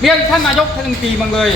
เรียนท่านนายกทศมนตีเมืองเลย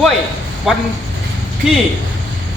ด้วยวันที่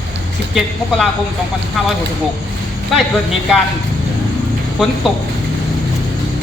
17 มกราคม 2566 ได้เกิดเหตุการณ์ฝนตก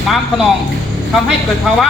น้ำขนองทำให้เกิดภาวะ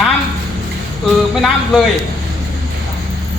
น้ำเออแม่น้ำเลย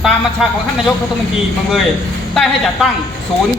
ตามบัญชาของท่านนายกรัฐมนตรีเมืองเลย ได้ให้จัดตั้งศูนย์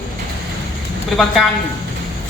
ปฏิบัติการ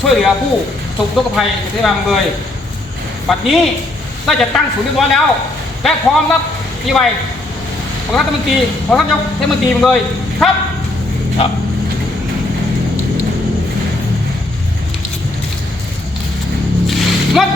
ช่วยเหลือผู้ประสบอุทกภัยในเทศบาลเมืองเลย บัดนี้ ได้จัดตั้งศูนย์เรียบร้อยแล้ว และพร้อมรับที่ไวของรัฐมนตรีของท่านยกเทศมนตรีเมืองเลยครับครับมด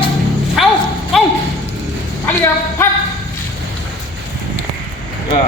เอาเอาอะไรครับพักก็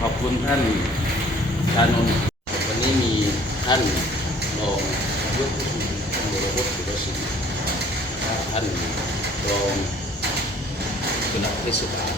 ขอบคุณท่านชานนท์วันนี้มีท่านรองนายกท่านวรวุฒิสุรสิงห์ท่าน รองคณะเทศบาล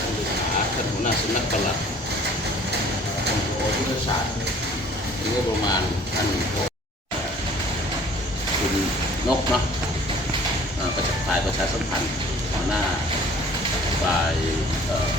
ท่านเลขาท่านหัวหน้าสำนักปลัดท่านผอยุทธศาสตร์งบประมาณท่านผอคุณนกเนาะอ่าประชาฝ่ายประชาสัมพันธ์หัวหน้าฝ่ายเอ่อ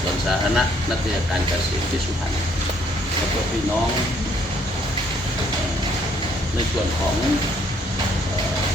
สวนสาธารณะนักวิชาการเกษตรที่สุพรรณแล้วก็พี่น้องเอ่อในส่วนของเอ่อ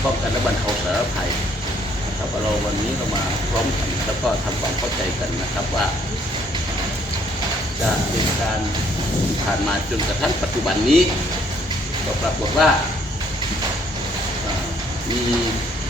ป้องกันและบรรเทาสาธารณภัยนะครับเราวันนี้เรามาพร้อมกันแล้วก็ทำความเข้าใจกันนะครับว่าจากเหตุการณ์ผ่านมาจนกระทั่งปัจจุบันนี้ก็ปรากฏว่ามี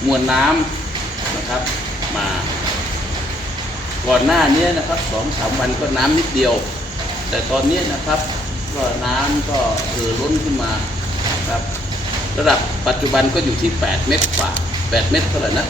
มวลน้ำนะครับมาก่อนหน้านี้นะครับสองสามวันก็น้ำนิดเดียว แต่ตอนนี้นะครับก็น้ำก็เออล้นขึ้นมาครับ ระดับปัจจุบันก็อยู่ที่ 8 เมตรกว่า 8 เมตรเท่าไหร่นะ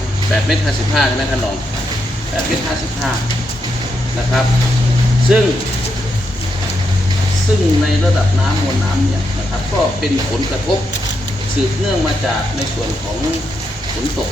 8 เมตร 55ใช่ไหมท่านรอง 8 เมตร 55 นะครับ ซึ่ง ซึ่งในระดับน้ำมวลน้ำเนี่ยนะครับ ก็เป็นผลกระทบสืบเนื่องมาจากในส่วนของฝนตก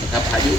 นะครับพายุ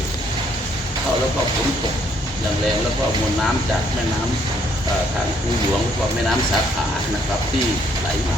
เข้าแล้วก็ฝนตกอย่างแรงแล้วก็มวลน้ำจากแม่น้ำทางคูหลวงแล้วก็แม่น้ำสาขานะครับที่ไหลมา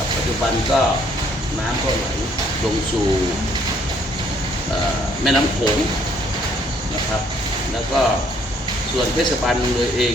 ครับปัจจุบันก็น้ำก็ไหลลงสู่แม่น้ำโขงนะครับ แล้วก็ส่วนเทศบาลเลยเอง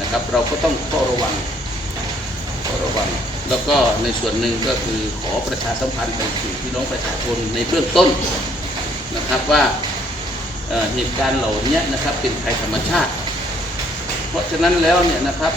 นะครับ เราก็ต้องเฝ้าระวังเฝ้าระวัง แล้วก็ในส่วนหนึ่งก็คือขอประชาสัมพันธ์ไปสู่พี่น้องประชาชนในเบื้องต้นนะครับว่าเอ่อเหตุการณ์เหล่านี้นะครับเป็นภัยธรรมชาติ เพราะฉะนั้นแล้วเนี่ยนะครับ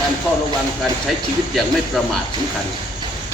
การเฝ้าระวังการใช้ชีวิตอย่างไม่ประมาทสำคัญ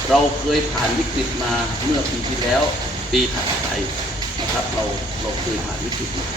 เราเคยผ่านวิกฤตมาเมื่อปีที่แล้วปีถัดไปนะครับเราเราเคยผ่านวิกฤตมา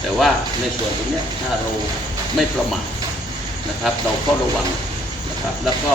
แต่ว่าในส่วนตรงนี้ถ้าเราไม่ประมาทนะครับ เราเฝ้าระวังนะครับ แล้วก็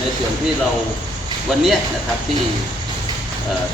ในส่วนที่เราวันนี้นะครับที่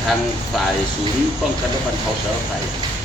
ทางฝ่ายศูนย์ป้องกันและบรรเทาสาธารณภัย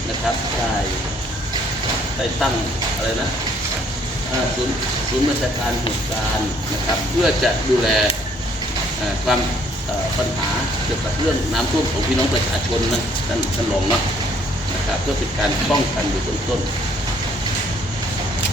นะครับได้ได้ตั้งอะไรนะ ศูนย์ศูนย์บัญชาการเหตุการณ์นะครับ เพื่อจะดูแลความปัญหาเกี่ยวกับเรื่องน้ำท่วมของพี่น้องประชาชนนะท่านท่านรองเนาะนะครับเพื่อเป็นการป้องกันอยู่เบื้องต้น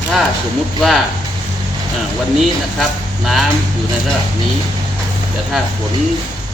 ถ้าสมมุติว่าวันนี้นะครับน้ำอยู่ในระดับนี้ แต่ถ้าฝน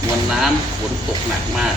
มวลน้ำฝนตกหนักมาก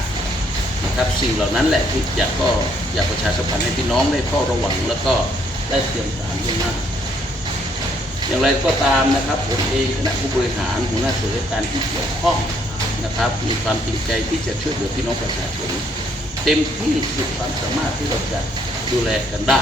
นะครับสิ่งเหล่านั้นแหละที่อยากก็อยากประชาสัมพันธ์ให้พี่น้องได้เฝ้าระวังแล้วก็ได้เตรียมการล่วงหน้า อย่างไรก็ตามนะครับผมเองคณะผู้บริหารหัวหน้าส่วนราชการที่เกี่ยวข้องนะครับ มีความจริงใจที่จะช่วยเหลือพี่น้องประชาชนเต็มที่สุดความสามารถที่เราจะดูแลกันได้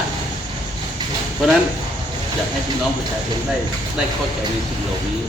เพราะฉะนั้นอยากให้พี่น้องประชาชนได้ได้เข้าใจในสิ่งเหล่านี้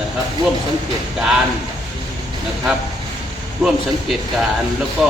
นะครับ ร่วมสังเกตการนะครับ ร่วมสังเกตการแล้วก็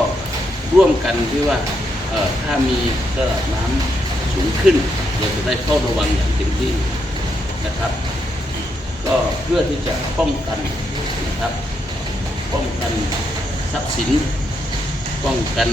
ร่วมกันที่ว่าเอ่อถ้ามีระดับน้ำสูงขึ้น เราจะได้เฝ้าระวังอย่างเต็มที่ นะครับ ก็เพื่อที่จะป้องกันนะครับ ป้องกันทรัพย์สิน ป้องกัน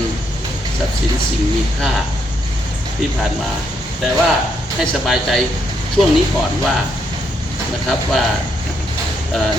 ทรัพย์สินสิ่งมีค่าที่ผ่านมา แต่ว่าให้สบายใจช่วงนี้ก่อนว่านะครับว่า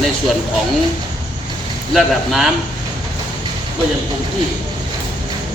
ในส่วนของระดับน้ำก็ยังคงที่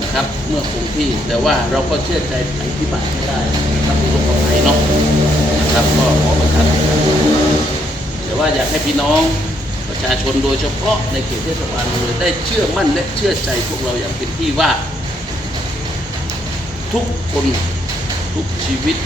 นะครับเมื่อคงที่แต่ว่าเราก็เชื่อใจภัยพิบัติไม่ได้นะครับทุกคนภัยเนาะ นะครับก็ขอประทานแต่ว่าอยากให้พี่น้องประชาชนโดยเฉพาะในเขตเทศบาลเลยได้เชื่อมั่นและเชื่อใจพวกเราอย่างเต็มที่ว่า ทุกคนทุกชีวิต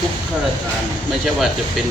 ทุกข้าราชการไม่ใช่ว่าจะเป็น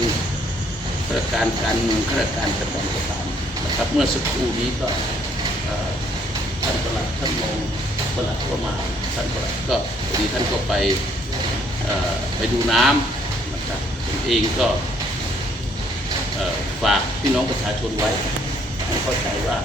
ข้าราชการการเมืองข้าราชการประจำก็ตามนะครับเมื่อสักครู่นี้ก็ท่านประหลัดท่านรองประหลัดก็มาท่านประหลัดก็พอดีท่านก็ไป ไปดูน้ำนะครับผมเองก็ฝากพี่น้องประชาชนไว้ให้เข้าใจว่า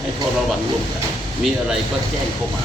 ให้เฝ้าระวังร่วมกัน มีอะไรก็แจ้งเข้ามา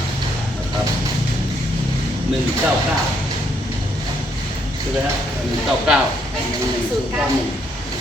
นะครับหนึ่งเก้าเก้าใช่ไหมฮะหนึ่งเก้าเก้า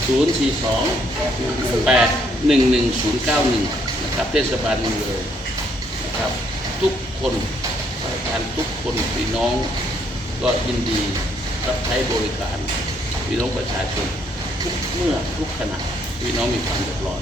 ศูนย์สี่สองแปดหนึ่งหนึ่งศูนย์เก้าหนึ่งนะครับเทศบาลเมืองเลยนะครับ ทุกคนาชการทุกคนพี่น้องก็ยินดีรับใช้บริการพี่น้องประชาชนทุกเมื่อทุกขณะพี่น้องมีความเดือดร้อน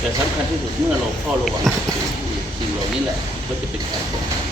แต่สำคัญที่สุดเมื่อเราเฝ้าระวังสิ่งที่สิ่งเหล่านี้แหละก็จะเป็นการป้องกัน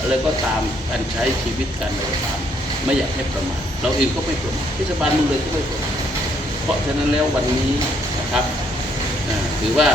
อะไรก็ตามการใช้ชีวิตการอะไรตาม ไม่อยากให้ประมาทเราเองก็ไม่ประมาทเทศบาลมืองเลยก็ไม่ประมาทเพราะฉะนั้นแล้ววันนี้นะครับถือว่า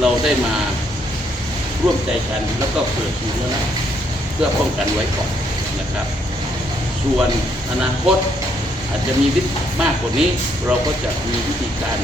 เราได้มาร่วมใจกันแล้วก็เปิดศูแล้วนะ พื่อป้องกันไว้ก่อนนะครับ ส่วนอนาคตอาจจะมีวิธีมากกว่านี้ เราก็จะมีวิธีการ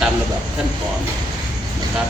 ตามระดับขั้นตอนนะครับ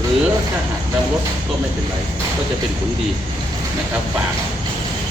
หรือถ้าหากนำรถก็ไม่เป็นไร ก็จะเป็นผลดีนะครับฝาก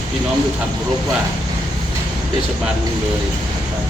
พี่น้องด้วยความเคารพว่าเทศบาลเมืองเลยนะครับ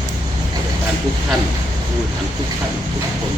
การทุกท่านผู้บริหารทุกท่านทุกคน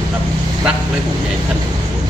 นะครับรักและห่วงใยท่านทุกคน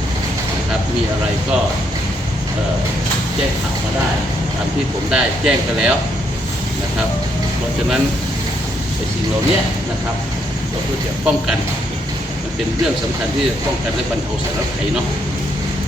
นะครับ มีอะไรก็ จ้งข่าวมาได้ตามที่ผมได้แจ้งไปแล้วนะครับ เพราะฉะนั้นไอ้สิ่งเหล่านี้นะครับ เราเพื่อจะป้องกัน มันเป็นเรื่องสำคัญที่จะป้องกันและบรรเทาสารภัยเนาะ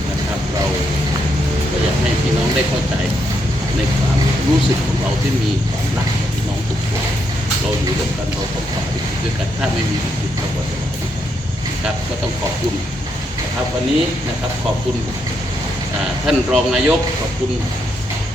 นะครับ เราก็อยากให้พี่น้องได้เข้าใจในความรู้สึกของเราที่มีความรักพี่น้องทุกคนเราอยู่ร่วมกันเราต้องฝ่าวิกฤตด้วยกันถ้าไม่มีวิกฤตเราก็จะฝ่าวิกฤตนะครับก็ต้องขอบคุณนะครับวันนี้นะครับขอบคุณ ท่านรองนายกขอบคุณ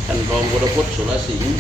ท่านรองวรพจน์สุรสิงห์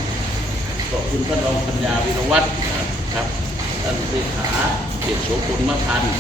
ขอบคุณท่านรองปัญญาวิรวัฒน์ครับท่านเลขาเกียรติโสพลมะพันธ์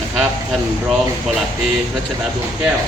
นะครับ ท่านรองปลัดเอรัชดาดวงแก้ว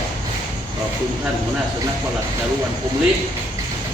ขอบคุณท่านหัวหน้าสำนักปลัดจารุวรรณพรมลิขิต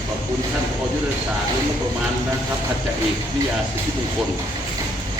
ขอบคุณท่านอยุทธศาสตร์และงบประมาณนะครับพัชเอกวิยาสิทธิมงคล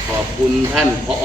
ขอบคุณท่านพอ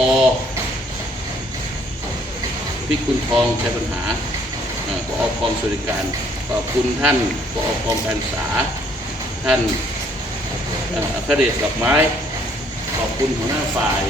พิกุลทองใชัยปัญหา เอ่อกองสวัสดิการ ขอบคุณท่านพอกองการศึกษา ท่านเอ่ออัครเดชดอกไม้ ขอบคุณหัวหน้าฝ่าย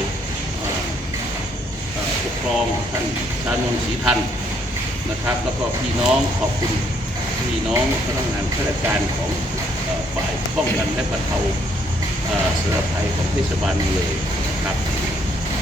ปกครองท่านชานนท์ศรีทันนะครับ แล้วก็พี่น้องขอบคุณพี่น้องพนักงานข้าราชการของอฝ่ายป้องกันและบรรเทาเอ่อสารภัยของเทศบาลเลยนะครับ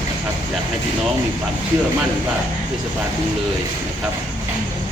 นะครับ อยากให้พี่น้องมีความเชื่อมั่นว่าเทศบาลเลยนะครับ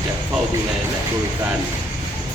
จะเฝ้าดูแลและบริการ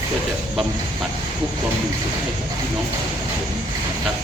เพื่อจะบำบัดทุกความมีสุขให้กับพี่น้องประชาชนนะครับ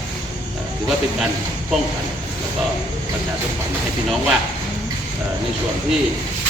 ถือว่าเป็นการป้องกันแล้วก็ประชาสัมพันธ์ให้พี่น้องว่าในส่วนที่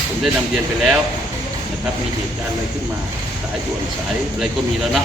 ผมได้นำเรียนไปแล้วนะครับมีเหตุการณ์อะไรขึ้นมาสายด่วนสายอะไรก็มีแล้วนะ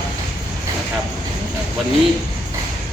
นะครับ วันนี้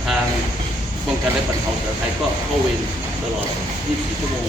ทางป้องกันและบรรเทาสาธารณภัยก็เข้าเวรตลอด 24 ชั่วโมง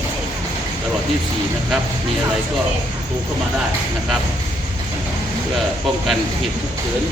ตลอด 24 นะครับ มีอะไรก็โทรเข้ามาได้นะครับ เพื่อป้องกันเหตุฉุกเฉิน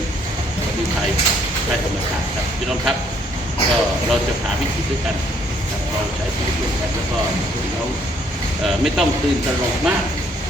ปฏิภัยภัยธรรมชาติครับพี่น้องครับ ก็เราจะหาวิธีด้วยกันครับเราใช้ชีวิตร่วมกันแล้วก็พี่น้องไม่ต้องตื่นตระหนกมาก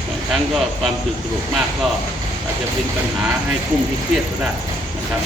บางครั้งก็ความตื่นตระหนกมากก็อาจจะเป็นปัญหาให้กุ้มให้เครียดก็ได้นะครับ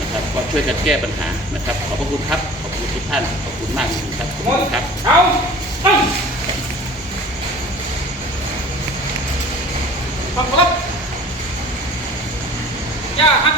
นะครับ ก็ช่วยกันแก้ปัญหานะครับ ขอบพระคุณครับ ขอบคุณทุกท่าน ขอบคุณมากจริงครับ ขอบคุณครับเอา ตั้งทำครับย่าฮัก